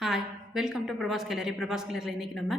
Hi welcome to Prabhas gallery Prabhas கேலரியில் இன்றைக்கி நம்ம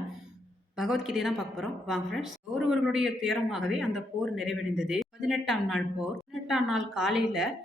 பகவத்கீதை தான் பார்க்க போகிறோம் வாங்க ஃப்ரெண்ட்ஸ் ஒருவர்களுடைய துயரமாகவே அந்த போர் நிறைவடைந்தது. பதினெட்டாம் நாள் போர். பதினெட்டாம் நாள் காலையில்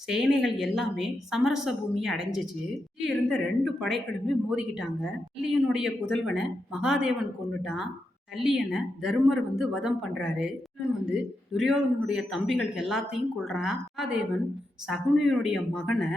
சேனைகள் எல்லாமே சமரச பூமியை அடைஞ்சிச்சு. இருந்த ரெண்டு படைகளுமே மோதிக்கிட்டாங்க. கல்லியனுடைய புதல்வனை மகாதேவன் கொண்டுட்டான் கல்லியனை தர்மர் வந்து வதம் பண்றாரு. வந்து துரியோதனனுடைய தம்பிகள் எல்லாத்தையும் கொள்றான் மகாதேவன் சகுனியனுடைய மகனை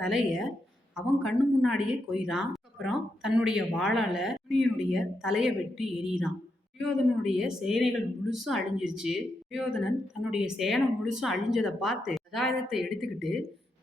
தலைய அவன் கண்ணு முன்னாடியே கொய்றான். அப்புறம் தன்னுடைய வாளால துணியனுடைய தலையை வெட்டி எறிகிறான். துரியோதனனுடைய சேனைகள் முழுசும் அழிஞ்சிருச்சு. துரியோதனன் தன்னுடைய சேனை முழுசும் அழிஞ்சதை பார்த்து அதாயுதத்தை எடுத்துக்கிட்டு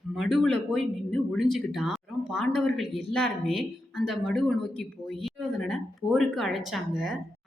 மடுவுல போய் நின்று ஒளிஞ்சுக்கிட்டான். அப்புறம் பாண்டவர்கள் எல்லாருமே அந்த மடுவை நோக்கி போய் துரியோதனனை போருக்கு அழைச்சாங்க.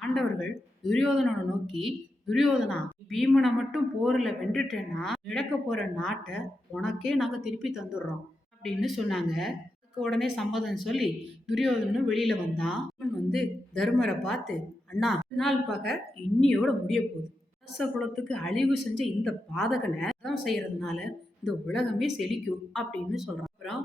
பாண்டவர்கள் துரியோதனனை நோக்கி துரியோதனா பீமனை மட்டும் போர்ல வென்றுட்டேன்னா இழக்க போற நாட்டை உனக்கே நாங்க திருப்பி தந்துடுறோம். அப்படின்னு சொன்னாங்க. அதுக்கு உடனே சம்மதம் சொல்லி துரியோதனும் வெளியில வந்தான். அவன் வந்து தர்மரை பார்த்து அண்ணா நாள் பார்க்க இன்னியோட முடிய போகுது. அரச குலத்துக்கு அழிவு செஞ்ச இந்த பாதகனை தான் செய்யறதுனால இந்த உலகமே செழிக்கும் அப்படின்னு சொல்றான். அப்புறம்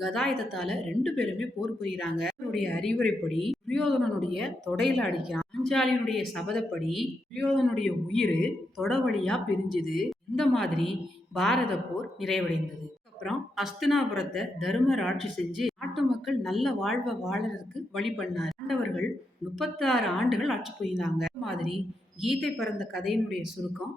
கதாயுதத்தால ரெண்டு பேருமே போர் புரியுறாங்க. அவருடைய அறிவுரைப்படி துரியோதனனுடைய தொடையில அடிக்கிறான். பாஞ்சாலியினுடைய சபதப்படி துரியோதனுடைய உயிர் தொட வழியா பிரிஞ்சுது. இந்த மாதிரி பாரத போர் நிறைவடைந்தது. அப்புறம் அஸ்தினாபுரத்தை தருமர் ஆட்சி செஞ்சு நாட்டு மக்கள் நல்ல வாழ்வை வாழறதுக்கு வழி பண்ணார். ஆண்டவர்கள் முப்பத்தாறு ஆண்டுகள் ஆட்சி புரிந்தாங்க. மாதிரி கீதை பிறந்த கதையினுடைய சுருக்கம்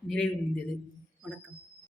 நிறைவு முடிந்தது வணக்கம்.